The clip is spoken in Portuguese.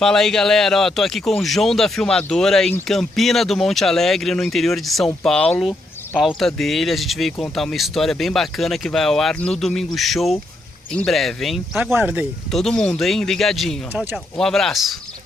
Fala aí galera, ó, tô aqui com o João da Filmadora em Campina do Monte Alegre, no interior de São Paulo. Pauta dele, a gente veio contar uma história bem bacana que vai ao ar no Domingo Show em breve, hein? Aguardem. Todo mundo, hein? Ligadinho. Tchau, tchau. Um abraço.